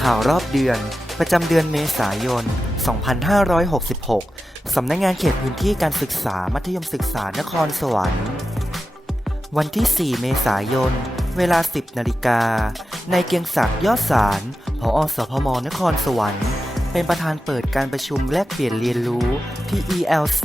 ข่าวรอบเดือน ประจำเดือนเมษายน 2566 สำนักงงานเขตพื้นที่การศึกษามัธยมศึกษานครสวรรค์ วันที่ 4 เมษายน เวลา 10 นาฬิกา ในเกียงศักดิ์ยอดสารผอสพมนครสวรรค์ เป็นประธานเปิดการประชุมแลกเปลี่ยนเรียนรู้ที่ ELC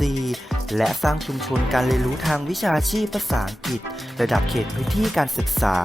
และสร้างชุมชนการเรียนรู้ทางวิชาชีพภาษาอังกฤษ ระดับเขตพื้นที่การศึกษา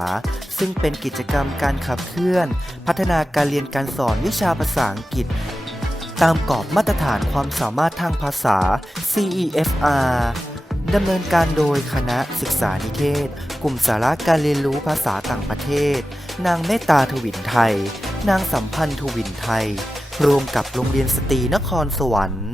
ซึ่งเป็นกิจกรรมการขับเคลื่อน พัฒนาการเรียนการสอนวิชาภาษาอังกฤษ ตามกรอบมาตรฐานความสามารถทางภาษา CEFR ดำเนินการโดยคณะศึกษานิเทศ กลุ่มสาระการเรียนรู้ภาษาต่างประเทศ นางเมตตาทวินไทย นางสัมพันธ์ทวินไทย รวมกับโรงเรียนสตรีนครสวรรค์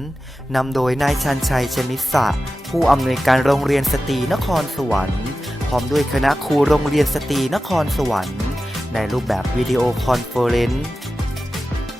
นำโดยนายชันชัยชนิสะผู้อำนวยการโรงเรียนสตรีนครสวรรค์ พร้อมด้วยคณะครูโรงเรียนสตรีนครสวรรค์ ในรูปแบบวิดีโอคอนเฟอเรนซ์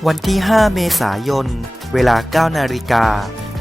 วันที่ 5 เมษายน เวลา 9 นาฬิกา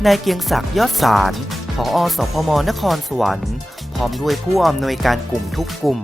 นายเกียงศักดิ์ยอดสารผอสพมนครสวรรค์ พร้อมด้วยผู้อำนวยการกลุ่มทุกกลุ่ม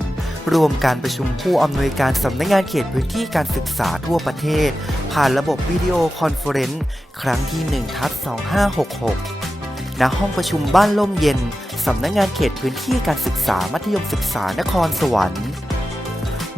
รวมการประชุมผู้อำนวยการสำนักงานเขตพื้นที่การศึกษาทั่วประเทศ ผ่านระบบวิดีโอคอนเฟอเรนซ์ครั้งที่1ทับ2566 ณ ห้องประชุมบ้านล่มเย็นสำนักงานเขตพื้นที่การศึกษามัธยมศึกษานครสวรรค์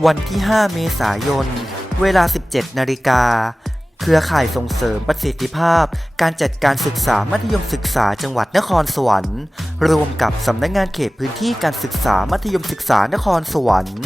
วันที่ 5 เมษายน เวลา 17 นาฬิกา เครือข่ายส่งเสริมประสิทธิภาพ การจัดการศึกษามัธยมศึกษาจังหวัดนครสวรรค์ รวมกับสำนักงานเขตพื้นที่การศึกษามัธยมศึกษานครสวรรค์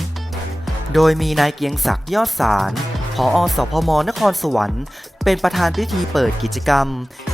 โดยมีนายเกียงศักดิ์ยอดสารผอสพมนครสวรรค์ เป็นประธานพิธีเปิดกิจกรรม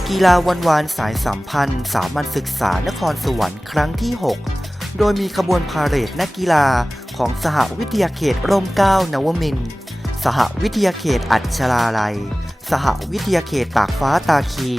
กีฬาวันวานสายสัมพันธ์ สามัญศึกษานครสวรรค์ครั้งที่ 6 โดยมีขบวนพาเหรดนักกีฬาของสหวิทยาเขตร่มเกล้านวมินทร์สหวิทยาเขตอัจฉราลัย สหวิทยาเขตตากฟ้าตาคี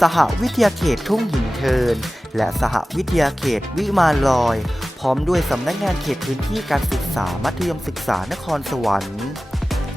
สหวิทยาเขตทุ่งหินเทิน และสหวิทยาเขตวิมานลอย พร้อมด้วยสำนักงานเขตพื้นที่การศึกษามัธยมศึกษานครสวรรค์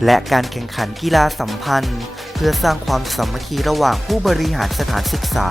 และการแข่งขันกีฬาสัมพันธ์ เพื่อสร้างความสามัคคีระหว่างผู้บริหารสถานศึกษา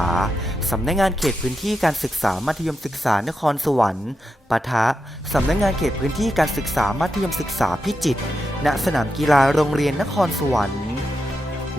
สำนักงานเขตพื้นที่การศึกษามัธยมศึกษานครสวรรค์ปะทะสำนักงานเขตพื้นที่การศึกษามัธยมศึกษาพิจิตรณสนามกีฬาโรงเรียนนครสวรรค์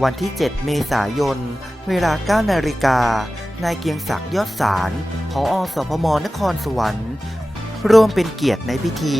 วันที่ 7 เมษายน เวลา 9 นาฬิกา นายเกียงศักดิ์ยอดสารผอสพมนครสวรรค์ ร่วมเป็นเกียรติในพิธี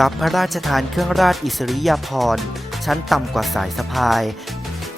รับพระราชทานเครื่องราชอิสริยาภรณ์ชั้นต่ำกว่าสายสะพาย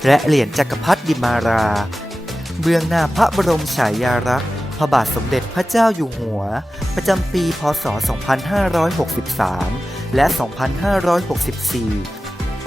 และเหรียญจักรพรรดิมารา เบื้องหน้าพระบรมฉายาลักษณ์พระบาทสมเด็จพระเจ้าอยู่หัว ประจำปี พศ 2563 และ 2564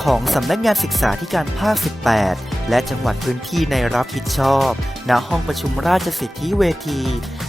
ของสำนักงานศึกษาธิการภาค 18 และจังหวัดพื้นที่ในรับผิดชอบ ณ ห้องประชุมราชสิทธิเวที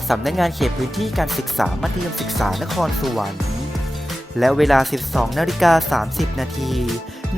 สำนักงานเขตพื้นที่การศึกษามัธยมศึกษานครสวรรค์ และเวลา 12 นาฬิกา 30 นาที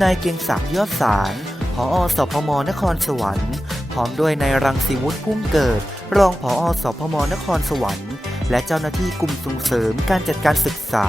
นายเกียงศักดิ์ยอดสารผอสพม นครสวรรค์ พร้อมด้วยนายรังสีวุฒิพุ่มเกิด รองผอสพม นครสวรรค์และเจ้าหน้าที่กลุ่มส่งเสริมการจัดการศึกษา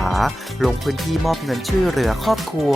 ลงพื้นที่มอบเงินช่วยเหลือครอบครัว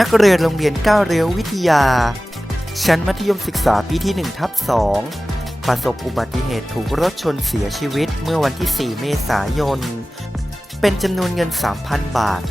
นักเรียนโรงเรียนก้าวเรียววิทยา ชั้นมัธยมศึกษาปีที่1ทับ2ประสบอุบัติเหตุถูกรถชนเสียชีวิตเมื่อวันที่ 4 เมษายน เป็นจำนวนเงิน 3,000 บาท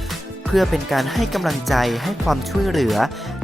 เพื่อเป็นการให้กำลังใจให้ความช่วยเหลือ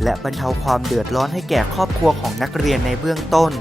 และบรรเทาความเดือดร้อนให้แก่ครอบครัวของนักเรียนในเบื้องต้น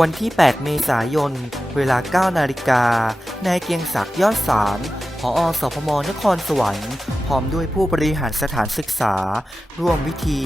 วันที่ 8 เมษายน เวลา 9 นาฬิกานายเกียงศักดิ์ยอดสาร ผอสพมนครสวรรค์ พร้อมด้วยผู้บริหารสถานศึกษา ร่วมวิธี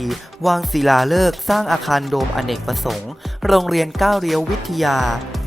วางศิลาฤกษ์สร้างอาคารโดมอเนกประสงค์ โรงเรียนก้าวเรียววิทยา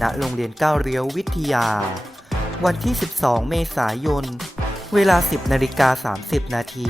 ณ โรงเรียนก้าวเรียววิทยา วันที่ 12 เมษายน เวลา 10นาฬิกา30 นาที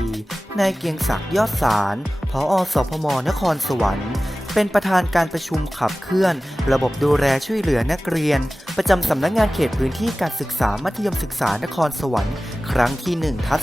นายเกียงศักดิ์ยอดสารผอสพมนครสวรรค์ เป็นประธานการประชุมขับเคลื่อน ระบบดูแลช่วยเหลือนักเรียน ประจำสำนักงานเขตพื้นที่การศึกษามัธยมศึกษานครสวรรค์ครั้งที่1ทัศ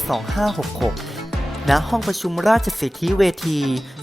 2566ณห้องประชุมราชสิทธิเวที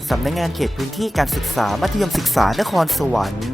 สำนักงานเขตพื้นที่การศึกษามัธยมศึกษานครสวรรค์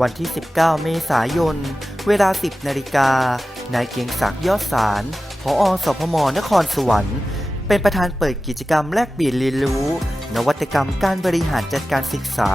วันที่ 19 เมษายน เวลา 10 นาฬิกา นายเกียงศักดิ์ยอดสารผอสพมนครสวรรค์ เป็นประธานเปิดกิจกรรมแลกเปลี่ยนเรียนรู้ นวัตกรรมการบริหารจัดการศึกษา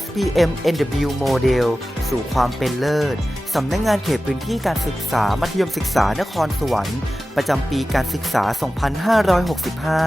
SPM NW Model สู่ความเป็นเลิศ สำนักงานเขตพื้นที่การศึกษา มัธยมศึกษานครสวรรค์ ประจำปีการศึกษา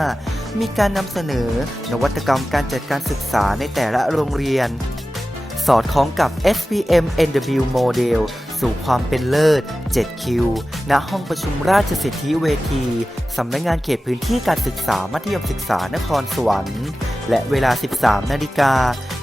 2565 มีการนำเสนอ นวัตกรรมการจัดการศึกษาในแต่ละโรงเรียน สอดคล้องกับ SPM NW Model สู่ความเป็นเลิศ 7Q ณห้องประชุมราชสิทธิเวที สำนักงานเขตพื้นที่การศึกษามัธยมศึกษานครสวรรค์ และเวลา 13 นาฬิกา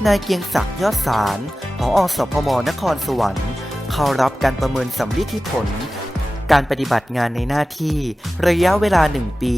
นายเกียงศักดิ์ยอดสารผอสพมนครสวรรค์ เข้ารับการประเมินสำลิดที่ผล การปฏิบัติงานในหน้าที่ ระยะเวลา 1 ปี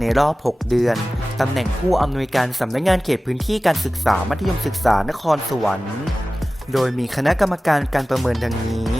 ในรอบ 6 เดือน ตำแหน่งผู้อำนวยการสำนักงานเขตพื้นที่การศึกษามัธยมศึกษานครสวรรค์ โดยมีคณะกรรมการการประเมินดังนี้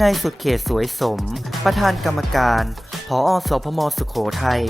นายสุดเขตสวยสม ประธานกรรมการ ผอสพมสุขโขทัย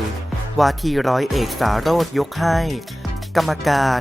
วาทีร้อยเอกสาโรธยกให้ กรรมการ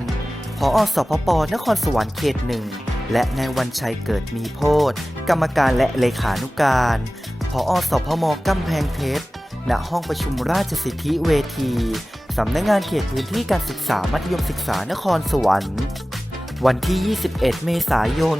ผอสพปนครสวรรค์เขตหนึ่ง และนายวันชัยเกิดมีโพธกรรมการและเลขานุการ ผอสพมกำแพงเพชร ณ ห้องประชุมราชสิทธิเวที สำนักงานเขตพื้นที่การศึกษามัธยมศึกษานครสวรรค์ วันที่ 21 เมษายน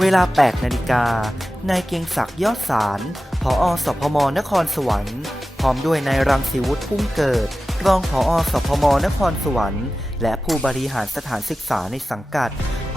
เวลา 8 นาฬิกา นายเกียงศักดิ์ยอดสารผอสพม นครสวรรค์ พร้อมด้วยนายรังสีวุฒิพุ่งเกิด รองผอสพม นครสวรรค์ และผู้บริหารสถานศึกษาในสังกัด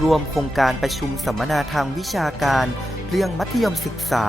รวมโครงการประชุมสัมมนาทางวิชาการ เรื่องมัธยมศึกษา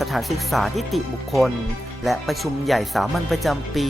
สถานศึกษานิติบุคคล และประชุมใหญ่สามัญประจำปี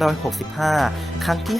2565 ครั้งที่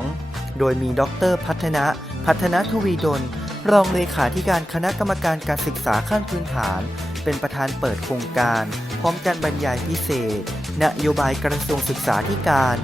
52 โดยมีดรพัฒนะ พัฒนทวีดล รองเลขาธิการคณะกรรมการการศึกษาขั้นพื้นฐาน เป็นประธานเปิดโครงการ พร้อมการบรรยายพิเศษ นโยบายกระทรวงศึกษาธิการ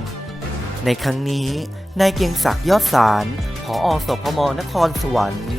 ในครั้งนี้ นายเกียงศักดิ์ยอดสารผอสพมนครสวรรค์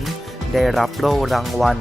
ได้รับโล่รางวัล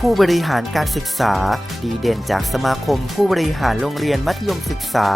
ผู้บริหารการศึกษาดีเด่นจากสมาคมผู้บริหารโรงเรียนมัธยมศึกษา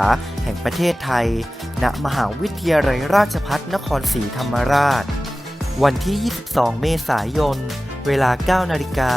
แห่งประเทศไทย ณ มหาวิทยาลัยราชภัฏนครศรีธรรมราช วันที่ 22 เมษายน เวลา 9 นาฬิกา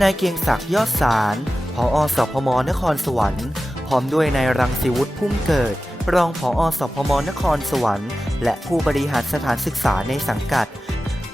นายเกียงศักดิ์ยอดสารผอสพมนครสวรรค์พร้อมด้วยนายรังสิวุฒิพุ่มเกิด รองผอสพมนครสวรรค์ และผู้บริหารสถานศึกษาในสังกัด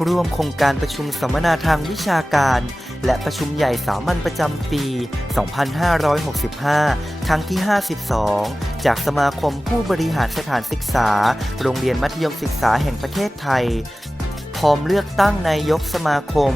ร่วมโครงการประชุมสัมมนาทางวิชาการ และประชุมใหญ่สามัญประจำปี 2565 ครั้งที่ 52 จากสมาคมผู้บริหารสถานศึกษา โรงเรียนมัธยมศึกษาแห่งประเทศไทย พร้อมเลือกตั้งนายกสมาคม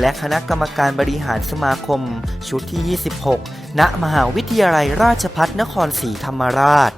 และคณะกรรมการบริหารสมาคม ชุดที่ 26 ณ มหาวิทยาลัยราชภัฏนครศรีธรรมราช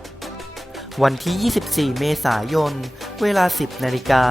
วันที่ 24 เมษายน เวลา 10 นาฬิกา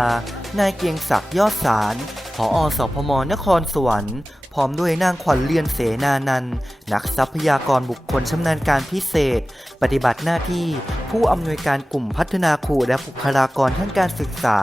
นายเกียงศักดิ์ยอดสารผอสพมนครสวรรค์ พร้อมด้วยนางขวัญเลียนเสนานัน นักทรัพยากรบุคคลชำนาญการพิเศษ ปฏิบัติหน้าที่ ผู้อำนวยการกลุ่มพัฒนาครูและบุคลากรทางการศึกษา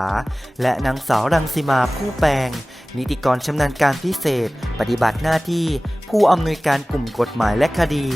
และนางสาวรังสีมาผู้แปลง นิติกรชำนาญการพิเศษ ปฏิบัติหน้าที่ ผู้อำนวยการกลุ่มกฎหมายและคดี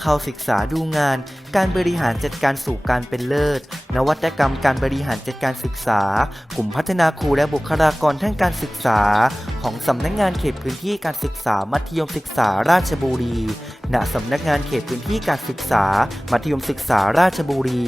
เข้าศึกษาดูงาน การบริหารจัดการสู่การเป็นเลิศ นวัตกรรมการบริหารจัดการศึกษา กลุ่มพัฒนาครูและบุคลากรทางการศึกษา ของสำนักงานเขตพื้นที่การศึกษามัธยมศึกษาราชบุรีณสำนักงานเขตพื้นที่การศึกษา มัธยมศึกษาราชบุรี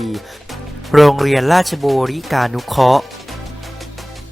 โรงเรียนราชบุรีการนุเคราะห์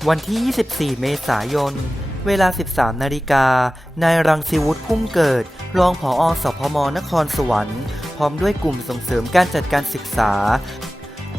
วันที่ 24 เมษายน เวลา 13 นาฬิกา นายรังสิวุฒิพุ่มเกิด รองผอสพม นครสวรรค์ พร้อมด้วยกลุ่มส่งเสริมการจัดการศึกษา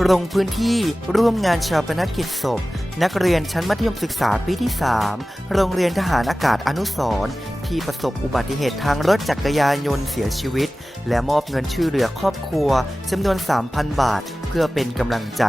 ลงพื้นที่ร่วมงานชาปนกิจศพ นักเรียนชั้นมัธยมศึกษาปีที่ 3 โรงเรียนทหารอากาศอนุสร ที่ประสบอุบัติเหตุทางรถจักรยานยนต์เสียชีวิต และมอบเงินช่วยเหลือครอบครัวจำนวน 3,000 บาท เพื่อเป็นกำลังใจ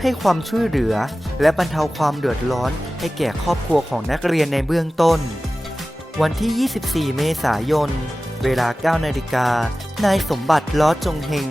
ให้ความช่วยเหลือ และบรรเทาความเดือดร้อน ให้แก่ครอบครัวของนักเรียนในเบื้องต้น วันที่ 24 เมษายน เวลา 9 นาฬิกานายสมบัติล้อจงเฮง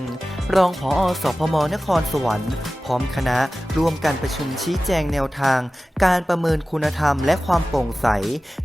รองผอสพมนครสวรรค์ พร้อมคณะร่วมการประชุมชี้แจงแนวทาง การประเมินคุณธรรมและความโปร่งใส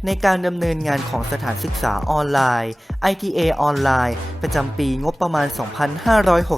ในการดำเนินงานของสถานศึกษาออนไลน์ ITA ออนไลน์ ประจำปีงบประมาณ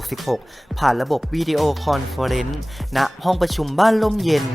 2566 ผ่านระบบวิดีโอคอนเฟอเรนซ์ณห้องประชุมบ้านล่มเย็น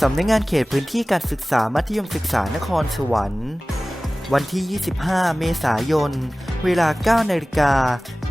สำนักงานเขตพื้นที่การศึกษามัธยมศึกษานครสวรรค์วันที่ 25 เมษายน เวลา 9 นาฬิกา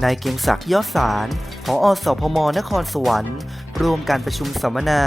นายเกียงศักดิ์ยอดสาร ผออสพม นครสวรรค์ร่วมการประชุมสัมมนา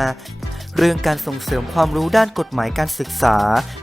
เรื่องการส่งเสริมความรู้ด้านกฎหมายการศึกษา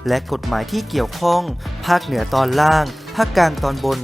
และกฎหมายที่เกี่ยวข้อง ภาคเหนือตอนล่าง ภาคกลางตอนบน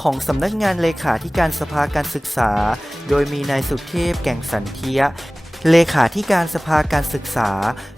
ของสำนักงานเลขาธิการสภาการศึกษา โดยมีนายสุเทพแก่งสันเทียเลขาธิการสภาการศึกษา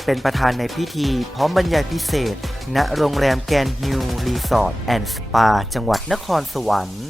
เป็นประธานในพิธี พร้อมบรรยายพิเศษ ณโรงแรมแกรนฮิลล์รีสอร์ทแอนด์สปา จังหวัดนครสวรรค์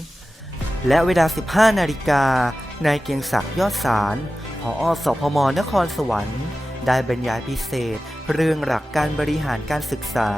และเวลา 15 นาฬิกา นายเกียงศักดิ์ยอดสารผอสพมนครสวรรค์ ได้บรรยายพิเศษ เรื่องหลักการบริหารการศึกษา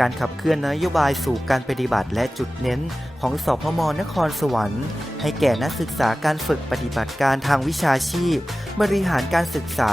การขับเคลื่อนนโยบายสู่การปฏิบัติและจุดเน้นของสพมนครสวรรค์ ให้แก่นักศึกษาการฝึกปฏิบัติการทางวิชาชีพ บริหารการศึกษา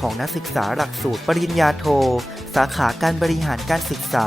ของนักศึกษาหลักสูตรปริญญาโท สาขาการบริหารการศึกษา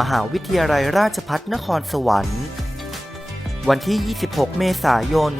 มหาวิทยาลัยราชภัฏนครสวรรค์ วันที่ 26 เมษายน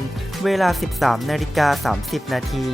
เวลา 13 นาฬิกา 30 นาที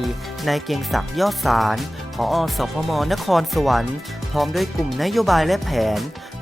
นายเกียงศักดิ์ยอดสารผออสพม นครสวรรค์ พร้อมด้วยกลุ่มนโยบายและแผน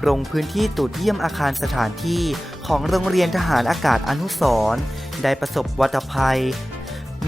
ลงพื้นที่ตรวจเยี่ยมอาคารสถานที่ของโรงเรียนทหารอากาศอนุสรได้ประสบวัตภัย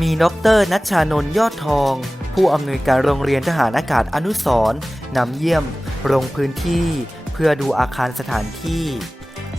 มีดรนัชชานนยอดทอง ผู้อำนวยการโรงเรียนทหารอากาศอนุสรนำเยี่ยมลงพื้นที่ เพื่อดูอาคารสถานที่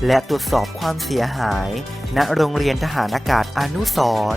และตรวจสอบความเสียหาย ณ โรงเรียนทหารอากาศอนุสร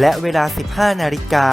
และเวลา 15 นาฬิกา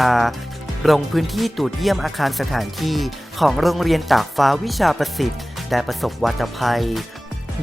ลงพื้นที่ตรวจเยี่ยมอาคารสถานที่ของโรงเรียนตากฟ้าวิชาประสิทธิ์ ได้ประสบวัตภัย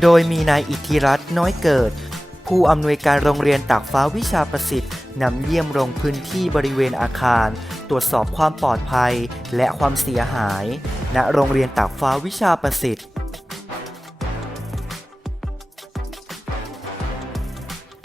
โดยมีนายอิทธิรัตน์น้อยเกิด ผู้อำนวยการโรงเรียนตากฟ้าวิชาประสิทธิ์นำเยี่ยมลงพื้นที่บริเวณอาคาร ตรวจสอบความปลอดภัย และความเสียหาย ณโรงเรียนตากฟ้าวิชาประสิทธิ์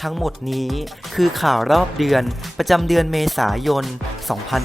ทั้งหมดนี้คือข่าวรอบเดือนประจำเดือนเมษายน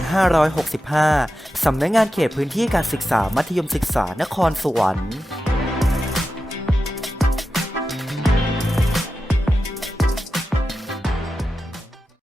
2565 สำนักงานเขตพื้นที่การศึกษามัธยมศึกษานครสวรรค์